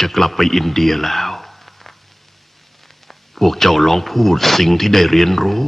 จะกลับไปอินเดียแล้ว พวกเจ้าลองพูดสิ่งที่ได้เรียนรู้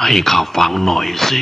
ให้ข้าฟังหน่อยสิ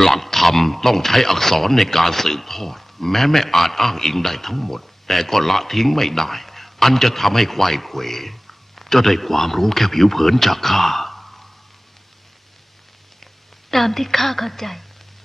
หลักธรรมต้องใช้อักษรในการสืบทอด แม้ไม่อาจอ้างอิงได้ทั้งหมด แต่ก็ละทิ้งไม่ได้ อันจะทำให้ไขว้เขวจ้าได้ความรู้แค่ผิวเผินจากข้า ตามที่ข้าเข้าใจ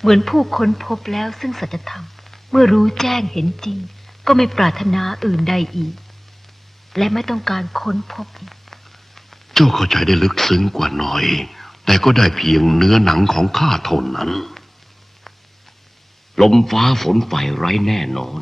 เหมือนผู้ค้นพบแล้วซึ่งสัจธรรม เมื่อรู้แจ้งเห็นจริง ก็ไม่ปรารถนาอื่นใดอีก และไม่ต้องการค้นพบอีก เจ้าเข้าใจได้ลึกซึ้งกว่าหน่อย แต่ก็ได้เพียงเนื้อหนังของข้าเท่านั้น ลมฟ้าฝนไฟไร้แน่นอน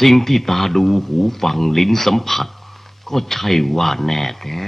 สิ่งที่ตาดูหูฟังลิ้นสัมผัส ก็ใช่ว่าแน่แท้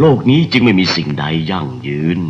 โลกนี้จึงไม่มีสิ่งใดยั่งยืน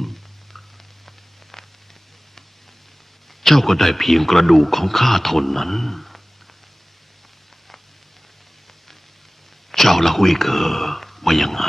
เจ้าก็ได้เพียงกระดูกของข้าเท่านั้น เจ้า ละหุยเกอว่ายังไง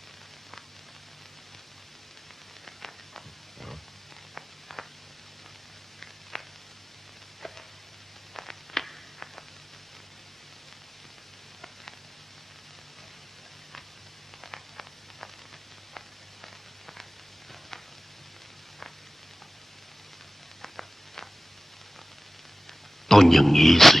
ต้องอย่างนี้สิ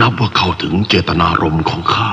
นับว่าเข้าถึงเจตนารมณ์ของข้า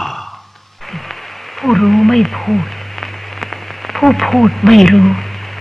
ผู้รู้ไม่พูด ผู้พูดไม่รู้